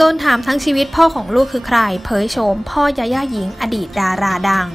โดนถามทั้งชีวิตพ่อของลูกคือใคร เผยโฉมพ่อยาย่าหญิงอดีตดาราดัง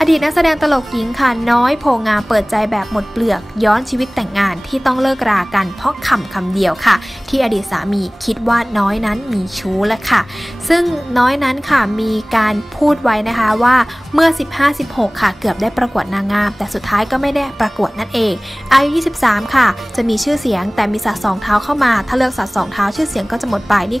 ดีตนักแสดงตลกหญิงค่ะน้อยโพงามเปิดใจแบบหมดเปลือก ย้อนชีวิตแต่งงานที่ต้องเลิกรากันเพราะคำคำเดียวค่ะ ที่อดีตสามีคิดว่าน้อยนั้นมีชู้แล้วค่ะ ซึ่งน้อยนั้นค่ะมีการพูดไว้นะคะว่าเมื่อ 15-16 ค่ะ เกือบได้ประกวดนางงาม แต่สุดท้ายก็ไม่ได้ประกวดนั่นเองอายุ 23 ค่ะ จะมีชื่อเสียงแต่มีสัตว์สองเท้าเข้ามา ถ้าเลิกสัตว์สองเท้าชื่อเสียงก็จะหมดไปนี่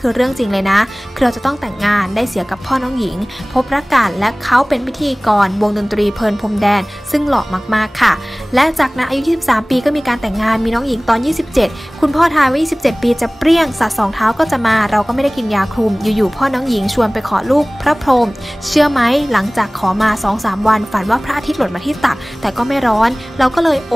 คือเรื่องจริงเลยนะคือเราจะต้องแต่งงานได้เสียกับพ่อน้องหญิง พบรักกันและเขาเป็นพิธีกรวงดนตรีเพลินพรมแดน ซึ่งหล่อมากๆค่ะ และจากนั้นอายุ 23 ปีก็มีการแต่งงานมีน้องหญิงตอน 27 คุณพ่อทายว่า 27 ปีจะเปรี้ยงสัตว์สองเท้าก็จะมาเราก็ไม่ได้กินยาคลุม อยู่ๆพ่อน้องหญิงชวนไปขอลูกพระพรหมเชื่อไหมหลังจากขอมา 2-3 วัน ฝันว่าพระอาทิตย์หล่นมาที่ตัก แต่ก็ไม่ร้อน เราก็เลยโอ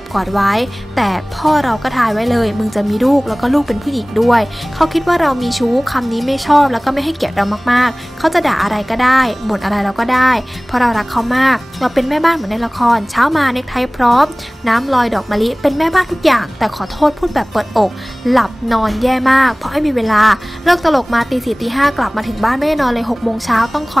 บกอดไว้ แต่พ่อเราก็ทายไว้เลย มึงจะมีลูกแล้วก็ลูกเป็นผู้หญิงด้วย เขาคิดว่าเรามีชู้คำนี้ไม่ชอบ แล้วก็ไม่ให้เกียรติเรามากๆ เขาจะด่าอะไรก็ได้บ่นอะไรเราก็ได้ เพราะเรารักเขามากเราเป็นแม่บ้านเหมือนในละคร เช้ามาเนคไทพร้อม น้ำลอยดอกมะลิเป็นแม่บ้านทุกอย่าง แต่ขอโทษพูดแบบเปิดอก หลับนอนแย่มาก เพราะไม่มีเวลา เลิกตลกมาตีสี่ตีห้ากลับมาถึงบ้านไม่ได้นอนเลย6กโมงเช้าต้องคอ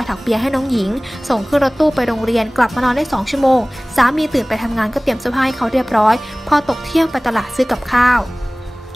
ยถักเปียให้น้องหญิง ส่งขึ้นรถตู้ไปโรงเรียนกลับมานอนได้2ชั่วโมง สามีตื่นไปทำงานก็เตรียมเสื้อผ้าให้เขาเรียบร้อย พอตกเที่ยงไปตลาดซื้อกับข้าว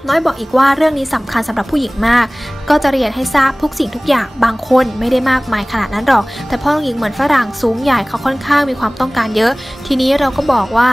น้อยบอกอีกว่าเรื่องนี้สำคัญสำหรับผู้หญิงมาก ก็จะเรียนให้ทราบทุกสิ่งทุกอย่างบางคนไม่ได้มากมายขนาดนั้นหรอก แต่พ่อหญิงเหมือนฝรั่งสูงใหญ่เขาค่อนข้างมีความต้องการเยอะ ทีนี้เราก็บอกว่า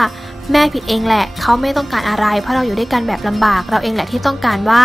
แม่ผิดเองแหละ เขาไม่ต้องการอะไร เพราะเราอยู่ด้วยกันแบบลำบาก เราเองแหละที่ต้องการว่า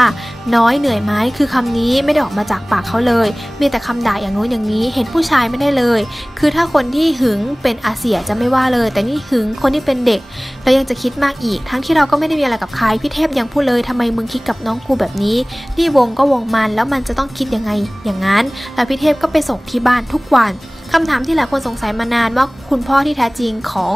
น้อยเหนื่อยไหมคือคำนี้ไม่ได้ออกมาจากปากเขาเลย มีแต่คำด่าอย่างนู้นอย่างนี้ เห็นผู้ชายไม่ได้เลย คือถ้าคนที่หึงเป็นอาเซียจะไม่ว่าเลย แต่นี่หึงคนที่เป็นเด็ก เรายังจะคิดมากอีก ทั้งที่เราก็ไม่ได้มีอะไรกับใครพี่เทพยังพูดเลยทำไมมึงคิดกับน้องกูแบบนี้ นี่วงก็วงมันแล้วมันจะต้องคิดยังไงอย่างนั้นแล้วพี่เทพก็ไปส่งที่บ้านทุกวัน คำถามที่หลายคนสงสัยมานานว่าคุณพ่อที่แท้จริงของ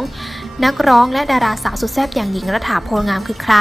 นักร้องและดาราสาวสุดแซ่บอย่างหญิงรัฐาโพลงามคือใคร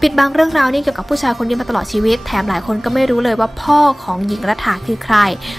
ปิดบังเรื่องราวนี้เกี่ยวกับผู้ชายคนนี้มาตลอดชีวิต แถมหลายคนก็ไม่รู้เลยว่าพ่อของหญิงรัฐาคือใคร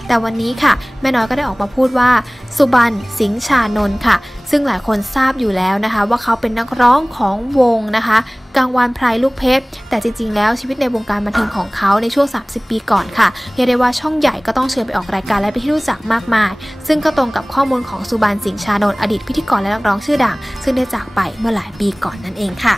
แต่วันนี้ค่ะ แม่น้อยก็ได้ออกมาพูดว่า สุบันสิงห์ชานนท์ค่ะ ซึ่งหลายคนทราบอยู่แล้วนะคะ ว่าเขาเป็นนักร้องของวงนะคะ กังวานไพรลูกเพชร แต่จริงๆ แล้วชีวิตในวงการบันเทิงของเขาในช่วง 30 ปีก่อนค่ะเรียกได้ว่าช่องใหญ่ก็ต้องเชิญไปออกรายการและไปที่รู้จักมากมาย ซึ่งก็ตรงกับข้อมูลของสุบานสิงห์ชานนท์อดีตพิธีกรและนักร้องชื่อดัง ซึ่งได้จากไปเมื่อหลายปีก่อนนั่นเองค่ะ